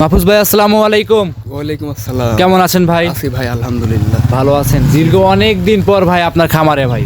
মাহফুজ ভাই আসসালামু আলাইকুম। ওয়ালাইকুম আসসালাম। কেমন আছেন ভাই? আছি ভাই আলহামদুলিল্লাহ। ভালো আছেন। দীর্ঘ অনেক দিন পর ভাই আপনার খামারে ভাই।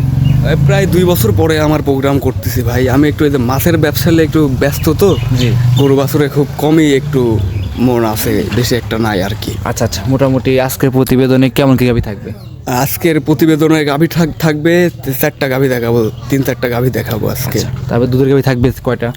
প্রায় দুই বছর পরে আমার প্রোগ্রাম করতেছি ভাই। আমি একটু এই যে মাছের ব্যবসায় একটু ব্যস্ত তো। জি। গরু বাছুরে খুব কমই একটু মন আছে বেশি একটা নাই আর কি। আচ্ছা আচ্ছা মোটামুটি আজকের প্রতিবেদনে কেমন কি গাবি থাকবে? আজকের প্রতিবেদনে গাভী থাক- থাকবে চারটা গাভী দেখাবো তিন চারটা গাভী দেখাবো আজকে। তারপর দুধের গাবি থাকবে কয়টা?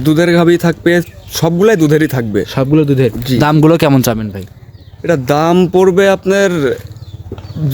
দুধের গাভী থাকবে সবগুলাই দুধেরই থাকবে। সবগুলো দুধের। দামগুলো কেমন চাবেন ভাই? এটা দাম পড়বে আপনার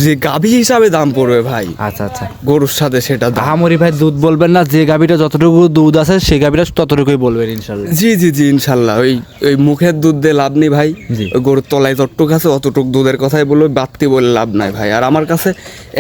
যে গাভী হিসাবে দাম পড়বে ভাই। আচ্ছা আচ্ছা। গরুর সাথে সেটা দাম। আহামরি ভাই দুধ বলবেন না যে গাবিটা যতটুকু দুধ আছে সেই গাবিটা ততটুকুই বলবেন ইনশাল্লাহ জি জি জি ইনশাল্লাহ ওই ওই মুখের দুধ দিয়ে লাভ নেই ভাই। ওই গরুর তলায় যতটুক আছে অতটুক দুধের কথাই বলবে বাড়তি বলে লাভ নাই ভাই। আর আমার কাছে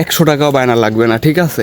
একশো টাকাও বায়না লাগবে না ঠিক আছে?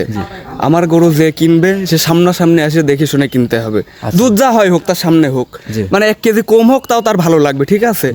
আমার গরু যে কিনবে সে সামনাসামনি এসে দেখে শুনে কিনতে হবে। দুধ যা হয় হোক তার সামনে হোক। মানে এক কেজি কম হোক তাও তার ভালো লাগবে ঠিক আছে।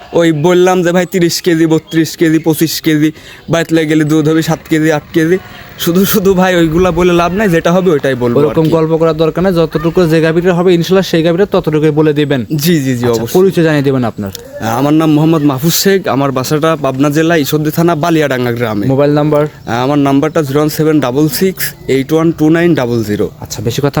ওই বললাম যে ভাই তিরিশ কেজি বত্রিশ কেজি পঁচিশ কেজি বাড়িতে গেলে দুধ হবে সাত কেজি আট কেজি। শুধু শুধু ভাই ওইগুলা বলে লাভ নাই যেটা হবে ওইটাই বলব ওরকম গল্প করার দরকার নেই যতটুকু যে গাবিটা হবে ইনশাল্লাহ সেই গাবিটা ততটুকু বলে দিবেন। জি জি জি আচ্ছা, অবশ্যই। পরিচয় জানিয়ে দেবেন আপনার। আমার নাম মোহাম্মদ মাহফুজ শেখ আমার বাসাটা পাবনা জেলা ঈশ্বরদী থানা বালিয়াডাঙ্গা গ্রামে। Mobile number? আমার নাম্বারটা zero seven double six eight one two nine double zero. আচ্ছা বেশি কথা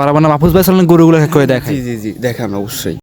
বাড়াবো না মাহফুজ ভাই চলেন গরুগুলো এক করে দেখাই। জি জি জি দেখান অবশ্যই।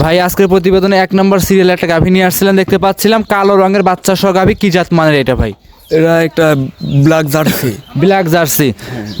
ভাই আজকের প্রতিবেদনে এক নম্বর সিরিয়াল একটা গাভী নিয়ে আসছিলেন দেখতে পাচ্ছিলাম। কালো রঙের বাচ্চা সহ গাভী কি জাত মানের এটা ভাই? এটা একটা ব্ল্যাক জার্সি ব্ল্যাক জার্সি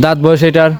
দাঁত বয়স এটার?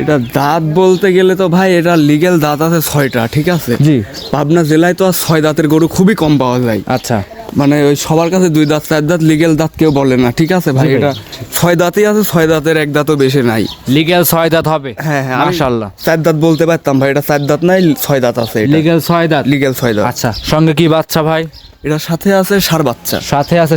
এটা দাঁত বলতে গেলে তো ভাই এটা লিগেল দাঁত আছে ছয়টা ঠিক আছে? জি। পাবনা জেলায় তো আর ছয় দাঁতের গরু খুবই কম পাওয়া যায়। আচ্ছা। মানে ওই সবার কাছে দুই দাঁত চার দাঁত লিগেল দাঁত কেউ বলে না ঠিক আছে ভাই? এটা ছয় দাঁতই আছে ছয় দাঁতের এক দাঁতও বেশি নাই। লিগেল ছয় দাঁত হবে হ্যাঁ হ্যাঁ মাশাআল্লাহ। চার দাঁত বলতে পারতাম ভাই এটা চার দাঁত নাই ছয় দাঁত আছে এটা। লিগেল ছয় দাঁত? লিগেল ছয় দাঁত। আচ্ছা সঙ্গে কি বাচ্চা ভাই? এটার সাথে আছে সার বাচ্চা। সাথে আছে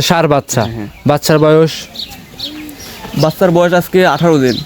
সার বাচ্চা। হ্যাঁ। বাচ্চার বয়স? বাচ্চার বয়স আজকে আঠারো দিন।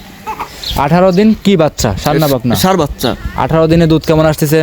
আঠারো দিন কি বাচ্চা? সার না বাপ না সার বাচ্চা। আঠারো দিনে দুধ কেমন আসতেছে?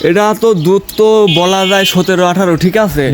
এটা তো দুধ তো বলা যায় সতেরো আঠারো ঠিক আছে?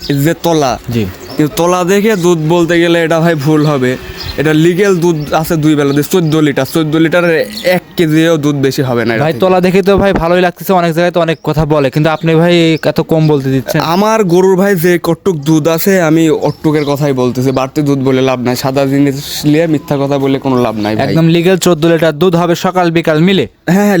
যে তলা। জি। কিন্তু তলা দেখে দুধ বলতে গেলে এটা ভাই ভুল হবে। এটা লিগেল দুধ আছে দুই বেলা দিয়ে চোদ্দ লিটার। চোদ্দ লিটারের এক কেজিও দুধ বেশি হবে না ভাই। তলা দেখে তো ভাই ভালোই লাগতেছে অনেক জায়গায় তো অনেক কথা বলে কিন্তু আপনি ভাই এত কম বলতে দিচ্ছেন। আমার গরুর ভাই যে কটুক দুধ আছে আমি অট্টুকের কথাই বলতেছি বাড়তি দুধ বলে লাভ নাই সাদা জিনিস নিয়ে মিথ্যা কথা বলে কোনো লাভ নাই একদম লিগেল চোদ্দ লিটার দুধ হবে সকাল বিকাল মিলে? হ্যাঁ হ্যাঁ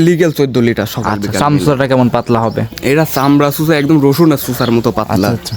লিগেল চোদ্দ লিটার সকাল আচ্ছা বিকাল। সামসুটা কেমন পাতলা হবে? এটা চামড়া সুসা একদম রসুনের সুসার মতো পাতলা। আচ্ছা।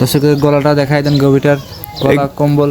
দর্শকের গলাটা দেখাই দেন গভীরটার। গলা কম্বল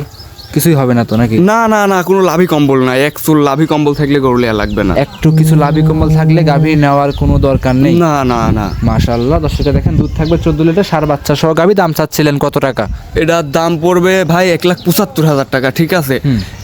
কিছুই হবে না তো নাকি? না না না কোনো লাভি কম্বল নাই এক চুল লাভি কম্বল থাকলে গরু লেয়া লাগবে না। একটু কিছু লাভি কম্বল থাকলে গাভী নেওয়ার কোনো দরকার নেই। না না না। মাশাআল্লাহ দর্শকে দেখেন দুধ থাকবে চোদ্দ লিটার সার বাচ্চা সহ। গাভী দাম চাচ্ছিলেন কত টাকা? এটার দাম পড়বে ভাই এক লাখ পঁচাত্তর হাজার টাকা ঠিক আছে?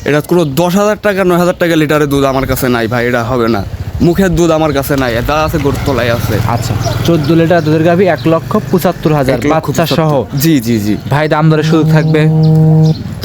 এটা কোনো দশ হাজার টাকা নয় হাজার টাকা লিটারে দুধ আমার কাছে নাই ভাই এটা হবে না। মুখের দুধ আমার কাছে নাই এটা আছে গরুর তলায় আছে। আচ্ছা চোদ্দ লিটার দুধের গাভী এক লক্ষ পঁচাত্তর হাজার বাচ্চা সহ। জি জি জি। ভাই দাম দরে সুযোগ থাকবে?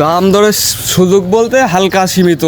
দাম দরে সুযোগ বলতে হালকা সীমিত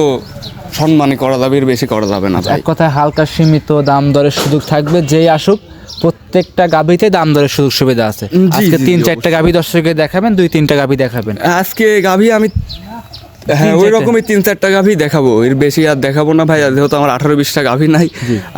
সম্মানই করা যাবে এর বেশি করা যাবে না ভাই। এক কথায় হালকা সীমিত দাম দরের সুযোগ থাকবে যেই আসুক প্রত্যেকটা গাভীতে দাম দরের সুযোগ সুবিধা আছে। আজকে তিন চারটা গাভী দর্শককে দেখাবেন দুই তিনটা গাভী দেখাবেন। আজকে গাভী আমি হ্যাঁ ওই রকমই তিন চারটা গাভী দেখাবো। এর বেশি আর দেখাবো না ভাই যেহেতু আমার আঠারো বিশটা গাভী নাই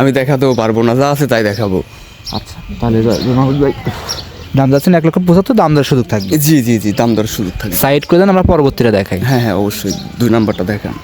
আমি দেখাতেও পারব না যা আছে তাই দেখাবো। আচ্ছা তাহলে ভাই দাম যাচ্ছেন এক লক্ষ পঁচাত্তর দাম দরের সুযোগ থাকবে। জি জি জি দাম দর সুযোগ থাকে সাইড করে দেন আমরা পরবর্তীটা দেখাই। হ্যাঁ হ্যাঁ অবশ্যই দুই নাম্বারটা দেখান।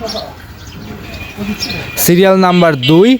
সিরিয়াল নাম্বার দুই।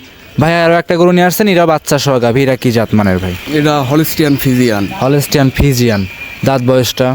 ভাই আরও একটা গরু নিয়ে আসছেন এরা বাচ্চা সহ গাভী এরা কি জাত মানের ভাই? এটা হলিস্টিয়ান ফিজিয়ান হলেস্টিয়ান ফিজিয়ান দাঁত বয়সটা?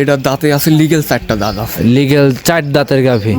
এটা দাঁতে আছে লিগেল চারটা দাঁত আছে। লিগেল চার দাঁতের গাভী।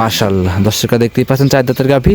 মাশাল্লাহ দর্শকরা দেখতেই পাচ্ছেন চার দাঁতের গাভী।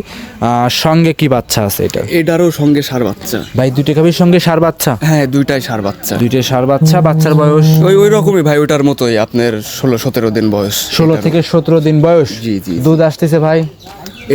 সঙ্গে কি বাচ্চা আছে এটা? এটারও সঙ্গে সার বাচ্চা। ভাই দুইটা গাভীর সঙ্গে সার বাচ্চা? হ্যাঁ দুইটাই সার বাচ্চা। দুইটাই সার বাচ্চা বাচ্চার বয়স? ওই ওই রকমই ভাই ওটার মতোই আপনার ষোলো সতেরো দিন বয়স। ষোলো থেকে সতেরো দিন বয়স? জি, জি। দুধ আসতেছে ভাই?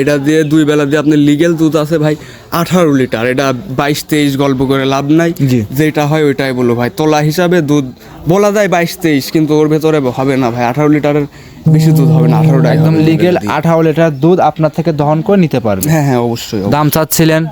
এটা দিয়ে দুই বেলা দিয়ে আপনার লিগেল দুধ আছে ভাই আঠারো লিটার। এটা বাইশ তেইশ গল্প করে লাভ নাই। যেটা হয় ওইটাই বলো ভাই। তোলা হিসাবে দুধ বলা যায় বাইশ তেইশ কিন্তু ওর ভেতরে হবে না ভাই। আঠারো লিটারের বেশি দুধ হবে না আঠারোটাই একদম লিগেল আঠারো লিটার দুধ আপনার থেকে দহন করে নিতে পারবে। হ্যাঁ হ্যাঁ অবশ্যই দাম চাচ্ছিলেন?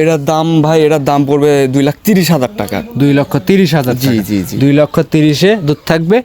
এটার দাম ভাই এটার দাম পড়বে দুই লাখ তিরিশ হাজার টাকা। দুই লক্ষ তিরিশ হাজার জি, জি, জি। দুই লক্ষ তিরিশে দুধ থাকবে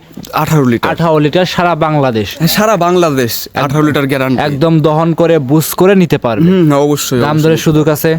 আঠারো লিটার। আঠারো লিটার সারা বাংলাদেশ। সারা বাংলাদেশ আঠারো লিটার গ্যারান্টি একদম দহন করে বুস করে নিতে পারবে। হুম অবশ্যই দাম। দরে সুযোগ আছে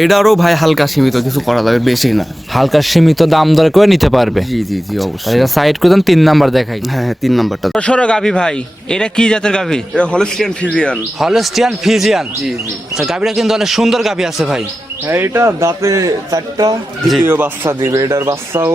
এটারও ভাই হালকা সীমিত কিছু করা যাবে বেশি না। হালকা সীমিত দাম দর করে নিতে পারবে। জি জি জি অবশ্যই। এটা সাইড করে দেন তিন নাম্বার দেখাই। হ্যাঁ হ্যাঁ তিন নাম্বারটা। সরো গাভি ভাই এটা কি জাতের গাভি? এটা হলস্টিয়ান ফিজিয়ান হলস্টিয়ান ফিজিয়ান জি জি। আচ্ছা গাভিটা কিন্তু অনেক সুন্দর গাভি আছে ভাই। হ্যাঁ এটা দাঁতে চারটা দ্বিতীয় বাচ্চা দিবে এটার বাচ্চাও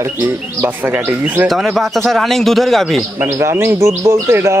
আর কি বাচ্চা কাটে গেছে তার মানে বাচ্চা রানিং দুধের গাভি? মানে রানিং দুধ বলতে এটা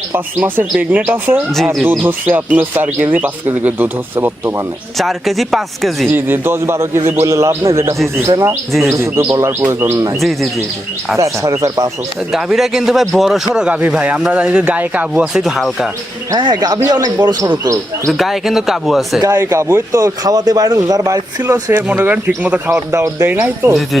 পাঁচ মাসের প্রেগনেন্ট আছে আর দুধ হচ্ছে আপনার চার কেজি পাঁচ কেজি করে দুধ হচ্ছে বর্তমানে। চার কেজি পাঁচ কেজি? জি জি দশ বারো কেজি বলে লাভ নেই যেটা। হচ্ছে না জি, জি, শুধু বলার প্রয়োজন নাই। জি জি জি জি। চার আচ্ছা। সাড়ে চার পাঁচ হচ্ছে। গাভিটা কিন্তু ভাই বড় সড়ো গাভি ভাই আমরা জানি যে গায়ে কাবু আছে একটু হালকা। হ্যাঁ হ্যাঁ গাভী অনেক বড় সড়ো তো। কিন্তু গায়ে কিন্তু কাবু আছে। গায়ে কাবু তো খাওয়াতে বাইরে যার বাইক ছিল সে মনে করেন ঠিক মতো খাওয়ার দাওয়ার দেয় নাই তো। জি, জি,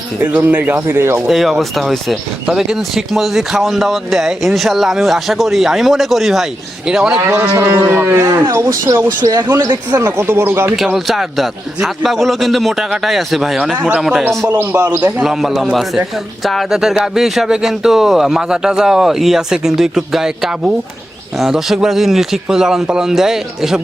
জি। এই জন্য গাভীর এই অবস্থা। এই অবস্থা হয়েছে। তবে কিন্তু ঠিক মতো যদি খাওয়ান দাওয়ান দেয় ইনশাল্লাহ আমি আশা করি আমি মনে করি ভাই এটা অনেক বড় সড়ো গরু হবে। হ্যাঁ, হ্যাঁ, অবশ্যই অবশ্যই। এখনই দেখতেছেন না কত বড় গাভী কেবল চার দাঁত। হাত পা গুলো কিন্তু মোটা কাটাই আছে ভাই অনেক মোটা মোটা আছে লম্বা লম্বা আরও দেখেন। লম্বা লম্বা আছে। দেখেন। চার দাঁতের গাভি হিসাবে কিন্তু মাজা টাজা ই আছে কিন্তু একটু গায়ে কাবু। আহ, দর্শক যদি ঠিক মতো লালন পালন দেয় এসব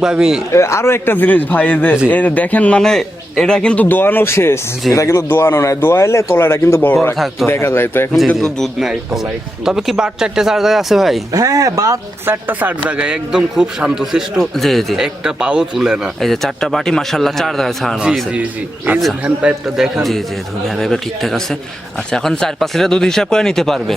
গাভি এ, আরও একটা জিনিস ভাই এই যে এই যে দেখেন মানে এটা কিন্তু দোয়ানো শেষ। এটা কিন্তু দোয়ানো নাই। দোয়াইলে তলাটা কিন্তু বড় থাকতো, দেখা হ্যাঁ। যায় তো। এখন কিন্তু দুধ নাই তলায়। তবে কি বাট চারটে চার জায়গায় আছে ভাই? হ্যাঁ হ্যাঁ বাদ চারটা চার জায়গায়। একদম খুব শান্তশিষ্ট। জি জি। একটা পাও তুলে না। এই যে চারটা বাটি মাসাল্লাহ চার জায়গায় ছাড়ানো জি আছে। জি জি। এই যে আচ্ছা। ভ্যান পাইপটা দেখেন। জি জি ধুলিয়া ভাইবা ঠিকঠাক আছে। আচ্ছা এখন চার পাঁচ লিটার দুধ হিসাব করে নিতে পারবে।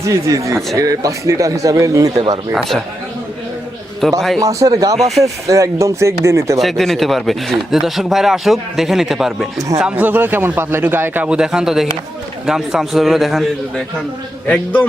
জি জি জি। এ পাঁচ লিটার হিসাবে নিতে পারবে। আচ্ছা। তো ভাই মাসের গাব আছে একদম চেক দিয়ে নিতে পারবে চেক দিয়ে নিতে পারবে। যে দর্শক ভাইরা আসুক দেখে নিতে পারবে। চামচগুলো কেমন পাতলা? একটু গায়ে কাবু দেখান তো দেখি। গাম চামচগুলো দেখান। দেখান একদম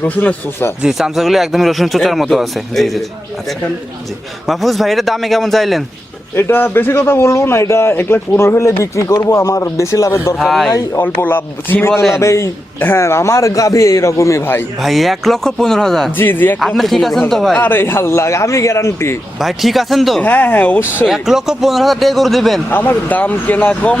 রসুনের জি চামচাগুলো একদম রসুন চোচার মতো আছে। জি জি জি। আচ্ছা। দেখেন। জি। মাহফুজ ভাই এর দামে কেমন চাইলেন? এটা বেশি কথা বলব না এটা এক লাখ পনেরো হলে বিক্রি করব আমার বেশি লাভের দরকার নাই অল্প লাভ সীমিত বলেন? লাভেই হ্যাঁ আমার গাভী এরকমই ভাই। ভাই এক লক্ষ পনেরো হাজার? জি জি আপনি ঠিক আছেন তো ভাই? আরে আল্লাহ আমি গ্যারান্টি ভাই ঠিক আছেন তো? হ্যাঁ হ্যাঁ অবশ্যই। এক লক্ষ পনেরো হাজার টাকা করে দিবেন। আমার দাম কেনা কম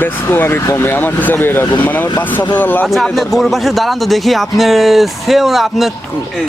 বেচবো আমি কমে আমার হিসাবে এরকম মানে আমার পাঁচ সাত হাজার লাভ আচ্ছা আপনি দরকার গরু নেই। পাশে দাঁড়ান তো দেখি আপনার সেও না আপনার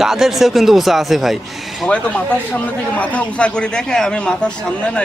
কাদের সেও কিন্তু উঁচা আছে ভাই। সবাই তো মাথার সামনে থেকে মাথা উঁচা করে দেখে আমি মাথার সামনে না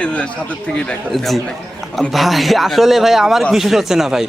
থেকেই জি। ভাই আসলে ভাই আমার বিশ্বাস হচ্ছে না ভাই।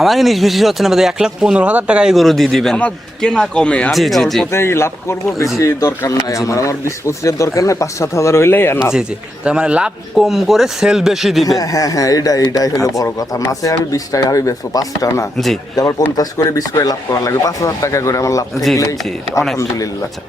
আমার কিন্তু বিশ্বাস হচ্ছে না এক লাখ পনেরো হাজার টাকা গরু দিয়ে দিবেন। আমার কেনা কমে জি, জি, জি। লাভ করব বেশি দরকার নাই আমার। আমার বিশ পঁচিশের দরকার নাই পাঁচ সাত হাজার হইলেই জি জি। তার মানে লাভ কম করে সেল বেশি দিবেন। হ্যাঁ হ্যাঁ হ্যাঁ এটাই এটাই হলো বড় কথা। মাসে আমি বিশ টাকা আমি বেচবো পাঁচটা না। জি। যে আমার পঞ্চাশ করে বিশ করে লাভ করা লাগবে পাঁচ হাজার টাকা করে আমার লাভ জি জি জি। অনেক। আলহামদুলিল্লাহ। আচ্ছা।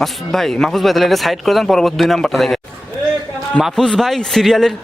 মাসুদ ভাই মাহফুজ ভাই তাহলে এটা সাইড করে দেন পরবর্তী দুই নাম্বারটা দেখে মাহফুজ ভাই সিরিয়ালের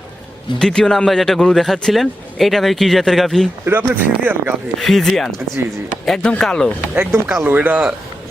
দ্বিতীয় নাম্বার যেটা গরু দেখাচ্ছিলেন এটা ভাই কি জাতের গাভী? এটা আপনি ফিজিয়ান গাভি। ফিজিয়ান? জি জি। একদম কালো? একদম কালো এটা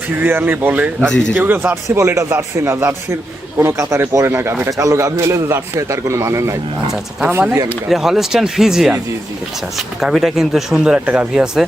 ফিজিয়ানি বলে। আর কেউ কেউ জার্সি বলে এটা জার্সি না। জার্সির কোনো কাতারে পড়ে না গাভি এটা কালো গাভী হলে জার্সি হয় তার কোনো মানে নাই। আচ্ছা আচ্ছা। তার মানে এটা হলস্টাইন ফিজিয়ান? জি, জি। আচ্ছা আচ্ছা। গাভীটা কিন্তু সুন্দর একটা গাভী আছে।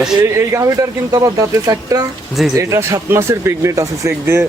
এই এই গাভিটার কিন্তু আবার দাঁতে চারটা। জি, জি, জি। এটা সাত মাসের প্রেগনেন্ট আছে চেক দিয়ে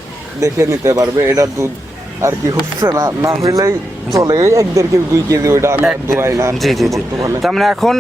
দেখে নিতে পারবে। এটা দুধ আর কি হচ্ছে না না হইলেই চলে। এক দেড় কেজি দুই কেজি ওইটা আমি দোয়াই না জি জি জি। তার মানে এখন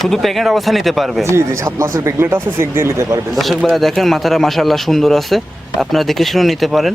শুধু প্যাকেট অবস্থা নিতে পারবে? জি জি সাত মাসের প্রেগনেন্ট আছে চেক দিয়ে নিতে পারবে। দর্শক বেলা দেখেন মাথাটা মাশাল্লাহ সুন্দর আছে। আপনারা দেখে শুনে নিতে পারেন।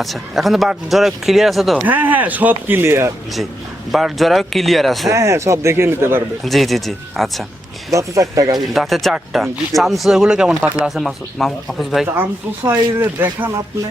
আচ্ছা এখন তো বাট জরা ক্লিয়ার আছে তো? হ্যাঁ হ্যাঁ সব ক্লিয়ার জি বাট জরাও ক্লিয়ার আছে। হ্যাঁ হ্যাঁ সব দেখে নিতে পারবে। জি জি জি আচ্ছা। দাঁতে চারটা গাভী দাঁতে চারটা। দ্বিতীয়- কেমন পাতলা আছে মাসুদ মাহফুজ ভাই? আম তুষাইরে দেখান আপনি।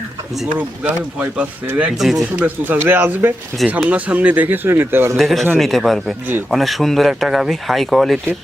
গরু গাভি ভয় পাচ্ছে। একদম। রসুনের তুষা যে আসবে। সামনাসামনি দেখে শুনে নিতে পারবে। দেখে শুনে নিতে পারবে। অনেক সুন্দর একটা গাভী হাই কোয়ালিটির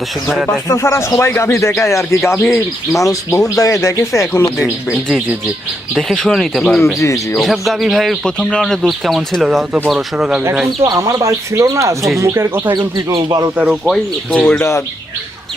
দর্শক ভাইরা পাঁচটা ছাড়া সবাই গাভী দেখায় আর কি। গাভী মানুষ বহুত জায়গায় দেখেছে এখনও দেখবে। জি জি জি। দেখে শুনে নিতে পারবে। জি, জি, এসব গাভী ভাই প্রথম রাউন্ডে দুধ কেমন ছিল? যত বড় সড়ো গাভী ভাই। এখন তো আমার বাইক ছিল না সব। মুখের কথা এখন কি করব বারো তেরো কই তো ওটা এটা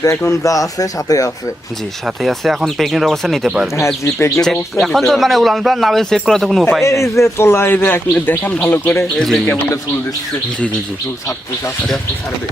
এখন যা আছে সাথে আছে। জি সাথে আছে। এখন প্রেগনেন্ট অবস্থা নিতে পারবে। হ্যাঁ জি প্রেগনেন্ট Check- এখন তো মানে উলান প্লান না চেক করা তো কোনো উপায় এই যে তোলা এই যে এখন ভালো করে এই যে জি। কেমন চুল দিচ্ছে। জি জি জি। চুল ছাড়তে আস্তে আস্তে ছাড়বে।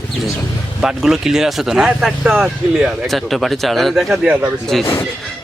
বাটগুলো ক্লিয়ার আছে তো না? হ্যাঁ চারটা ক্লিয়ার চারটা বাটি চার দেখা দেওয়া যাবে জি জি।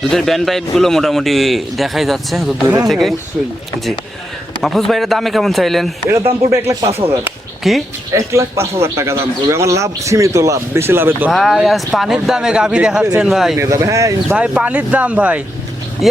দুধের ব্যান্ড পাইপগুলো মোটামুটি দেখাই যাচ্ছে দূরে হ্যাঁ, থেকে। জি। মাহফুজ ভাইয়ের দামে কেমন চাইলেন? এটার দাম পড়বে এক লাখ পাঁচ হাজার। কি? এক লাখ পাঁচ হাজার টাকা দাম পড়বে। আমার লাভ সীমিত লাভ বেশি লাভের দরকার ভাই আজ পানির দামে গাভী দেখাচ্ছেন ভাই। হ্যাঁ ভাই পানির দাম ভাই।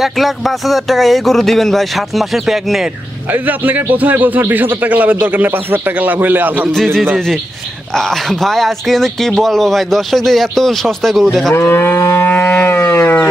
এক লাখ পাঁচ হাজার টাকা এই গরু দিবেন ভাই সাত মাসের প্যাগনেট এই যে আপনাকে প্রথমে বলছেন বিশ হাজার টাকা লাভের দরকার নেই পাঁচ হাজার টাকা লাভ হইলে জি জি জি জি। ভাই আজকে কিন্তু কি বলব ভাই দর্শকদের এত সস্তায় গরু দেখা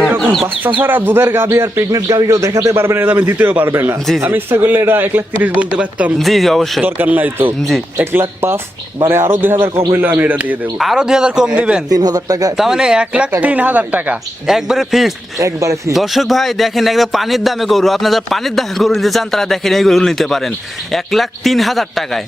এরকম বাচ্চা ছাড়া দুধের গাভি আর প্রেগনেন্ট গাভি কেউ দেখাতে পারবে না এটা আমি দিতেও পারবে না। আমি ইচ্ছা করলে এটা এক লাখ তিরিশ বলতে পারতাম। জি জি অবশ্যই। দরকার নাই তো। জি। এক লাখ পাঁচ মানে আরও দুই হাজার কম হইলে আমি এটা দিয়ে দেবো। আরও দুই হাজার কম দিবেন? তিন হাজার টাকা তার মানে এক লাখ তিন হাজার টাকা। একবারে ফিক্সড একবারে দর্শক ভাই দেখেন একদম পানির দামে গরু। আপনারা পানির দামে গরু নিতে চান তারা দেখেন এই গরু নিতে পারেন। এক লাখ তিন হাজার টাকায়।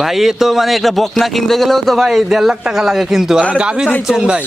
ভাই এ তো মানে একটা বকনা কিনতে গেলেও তো ভাই দেড় লাখ টাকা লাগে কিন্তু। আর গাভি দিচ্ছেন ভাই।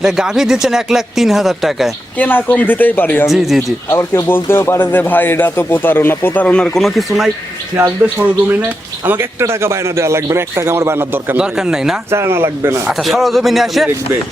এটা গাভি দিচ্ছেন এক লাখ তিন হাজার টাকায়। কেনা কম দিতেই পারি জি, জি, জি। আবার কেউ বলতেও পারে যে ভাই এটা তো প্রতারণা। প্রতারণার কোনো কিছু নাই। সে আসবে সরজমিনে। আমাকে একটা টাকা বায়না দেওয়া লাগবে না। এক টাকা আমার বায়নার দরকার নাই। দরকার নাই না? চালানা লাগবে না। আচ্ছা সরজমিনে আসে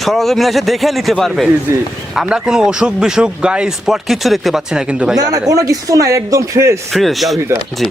সরজমিনে এসে দেখে নিতে পারবে। জি, জি। আমরা কোনো অসুখ বিসুখ গাই স্পট কিছু দেখতে পাচ্ছি না কিন্তু ভাই না না কোনো কিছু নাই একদম ফ্রেশ ফ্রেশ গাভিটা। জি।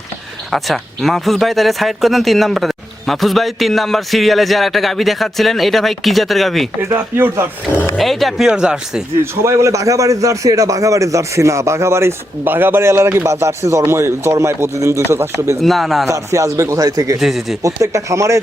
আচ্ছা মাহফুজ ভাই তাহলে সাইড করে দেন তিন নাম্বারটা মাহফুজ ভাই তিন নাম্বার সিরিয়ালে যে একটা গাভি দেখাচ্ছিলেন এটা ভাই কি জাতের গাভি? এটা পিওর জার্সি। এইটা পিওর জার্সি। জি সবাই বলে বাঘাবাড়ির জার্সি এটা বাঘাবাড়ির জার্সি না। বাঘাবাড়ি বাঘাবাড়ি এলাকা কি জার্সি জন্ময় জন্মায় প্রতিদিন দুশো চারশো বেজ না, না, না। জার্সি আসবে কোথায় থেকে? জি, জি, জি। প্রত্যেকটা খামারে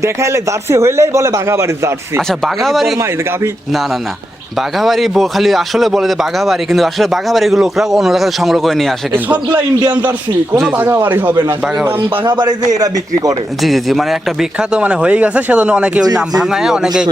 দেখাইলে জার্সি হইলেই বলে বাঘাবাড়ির জার্সি। আচ্ছা, বাঘাবাড়ি- গাভি? না না না। বাঘাবাড়ি খালি আসলে বলে যে বাঘাবাড়ি কিন্তু আসলে বাঘাবাড়ি লোকরা অন্য জায়গা থেকে সংগ্রহ করে নিয়ে আসে কিন্তু। সবগুলা ইন্ডিয়ান জার্সি কোনো। বাঘাবাড়ি হবে না। বাঘাবাড়ি। বাঘাবাড়িতে এরা বিক্রি করে। জি জি জি মানে একটা বিখ্যাত মানে হয়ে গেছে সেজন্য অনেকে ওই নাম ভাঙায় অনেকে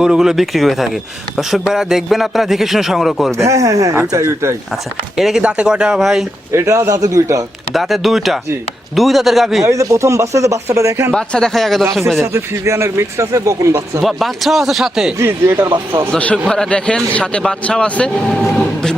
গরুগুলো বিক্রি করে থাকে। দর্শক ভাইরা দেখবেন আপনারা দেখে শুনে সংগ্রহ করবেন। হ্যাঁ হ্যাঁ হ্যাঁ আচ্ছা, ওইটাই ওইটাই। আচ্ছা এটা কি দাঁতে কয়টা ভাই? এটা দাঁতে দুইটা। দাঁতে দুইটা? জি। দুই দাঁতের গাভি? ওই যে প্রথম বাচ্চা যে বাচ্চাটা দেখেন। বাচ্চা দেখাই আগে দর্শক ভাইদের। সাথে ফিজিয়ানের মিক্স আছে বকুন বাচ্চা বাচ্চাও আছে সাথে? জি জি এটার বাচ্চা আছে। দর্শক ভাইরা দেখেন সাথে বাচ্চাও আছে।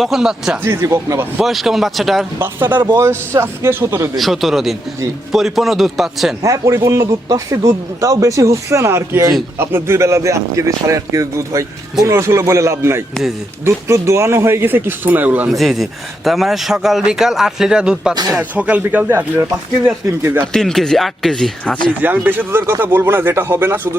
বকন বাচ্চা? জি জি বকনা বাচ্চা। বয়স কেমন বাচ্চাটার? বাচ্চাটার বয়স আজকে সতেরো দিন। সতেরো দিন। জি। পরিপূর্ণ দুধ পাচ্ছেন? হ্যাঁ পরিপূর্ণ দুধ পাচ্ছি। দুধটাও বেশি হচ্ছে না আর কি। আপনার দুই বেলা দিয়ে আট কেজি সাড়ে আট কেজি দুধ হয় পনেরো ষোলো বলে লাভ নাই। জি জি। দুধ টুধ দোয়ানো হয়ে গেছে কিছু নাই ওলা জি জি। তার মানে সকাল বিকাল আট লিটার দুধ পাচ্ছেন? হ্যাঁ সকাল বিকাল দিয়ে আট লিটার পাঁচ কেজি আর তিন কেজি আর তিন কেজি আট কেজি। আচ্ছা। জি আমি বেশি দুধের কথা বলব না যেটা হবে না শুধু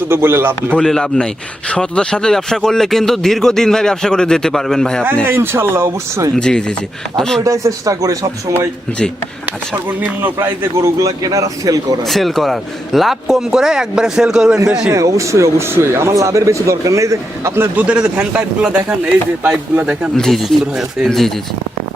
শুধু বলে লাভ নাই। বলে লাভ নাই। সততার সাথে ব্যবসা করলে কিন্তু দীর্ঘদিন ভাই ব্যবসা করে যেতে পারবেন ভাই হ্যাঁ আপনি। হ্যাঁ ইনশাল্লাহ অবশ্যই। জি জি জি। আমি ওইটাই চেষ্টা করি সব সময় জি আচ্ছা। সর্বনিম্ন প্রাইসে গরুগুলা কেনার আর সেল করার। সেল করার। লাভ কম করে একবারে সেল করবেন বেশি। হ্যাঁ, অবশ্যই অবশ্যই। আমার লাভের বেশি দরকার নেই যে আপনার দুধের যে ভ্যান পাইপগুলো দেখেন এই যে পাইপগুলো দেখেন দেখান জি জি সুন্দর হয়ে আছে জি জি জি। আচ্ছা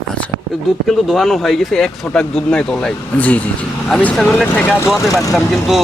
দুধ কিন্তু দোয়ানো হয়ে গেছে এক ছটাক দুধ নাই তোলাই জি জি জি। আমি ইচ্ছা করলে ঠেকা দোয়াতে পারতাম কিন্তু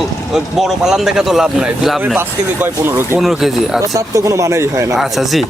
বড় পালান দেখা তো লাভ নাই। লাভ নাই। পাঁচ কেজি কয় পনেরো কেজি? পনেরো কেজি আচ্ছা। তার তো কোনো মানেই হয় না। আচ্ছা জি।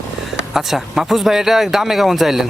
আচ্ছা মাহফুজ ভাই এটা দামে কেমন চাইলেন?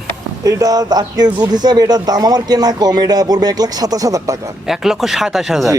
এটা আজকে দুধ হিসাবে এটার দাম আমার কেনা কম এটা পড়বে এক লাখ সাতাশ হাজার টাকা। এক লক্ষ সাতাশ হাজার।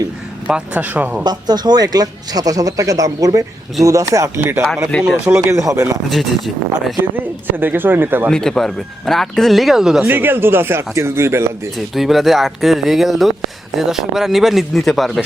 বাচ্চা সহ বাচ্চা সহ এক লাখ সাতাশ হাজার টাকা দাম পড়বে। দুধ আছে আট লিটার মানে পনেরো ষোলো কেজি হবে না। জি জি জি। আট কেজি সে দেখে সরে নিতে পারবে। নিতে পারবে। মানে আট কেজি লিগ্যাল দুধ আছে। লিগেল দুধ আছে আট কেজি দুই বেলা দিয়ে। দুই বেলাতে আট কেজি লিগ্যাল দুধ। যে দর্শক বেলা নিবে নিতে পারবে।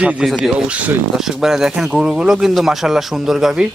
অবশ্যই। দর্শক বেলা দেখেন গরুগুলো কিন্তু মাশাল্লাহ সুন্দর গাভী।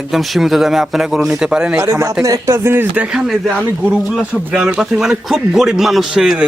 একদম সীমিত দামে আপনারা গরু নিতে পারেন এই খামার থেকে। একটা জিনিস দেখান এই যে আমি গরুগুলা সব গ্রামের পাশে মানে খুব গরিব মানুষ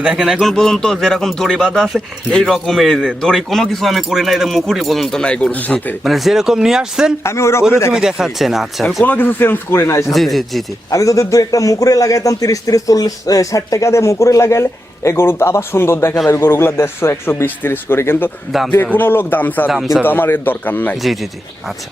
দেখেন এখন পর্যন্ত যেরকম দড়ি বাঁধা আছে এই রকমের যে দড়ি কোনো কিছু আমি করি নাই এটা মুকুরি পর্যন্ত নাই গরুর সাথে। মানে যেরকম নিয়ে আসছেন আমি ওই রকমই দেখাচ্ছেন আচ্ছা আমি আচ্ছা। কোনো কিছু চেঞ্জ করি নাই জি জি জি জি। আমি যদি দু একটা মুকুরে লাগাইতাম তিরিশ তিরিশ চল্লিশ ষাট টাকা দিয়ে মুকুরে লাগাইলে এই গরু আবার সুন্দর দেখা যাবে গরুগুলা দেড়শো একশো বিশ তিরিশ করে। কিন্তু দাম যে কোনো লোক দাম চাবে কিন্তু আমার এর দরকার নাই। জি জি জি আচ্ছা।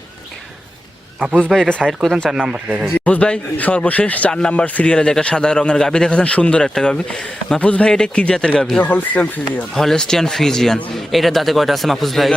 আপুস ভাই এটা সাইড করে দেন চার নাম্বার দেখেন আপুস ভাই সর্বশেষ চার নাম্বার সিরিয়ালে দেখা সাদা রঙের গাভী দেখাচ্ছেন সুন্দর একটা গাভী। মাহফুজ ভাই এটা কি জাতের গাভী? হলস্টিয়ান ফিজিয়ান হলস্টিয়ান ফিজিয়ান এটা দাঁতে কয়টা আছে মাহফুজ ভাই?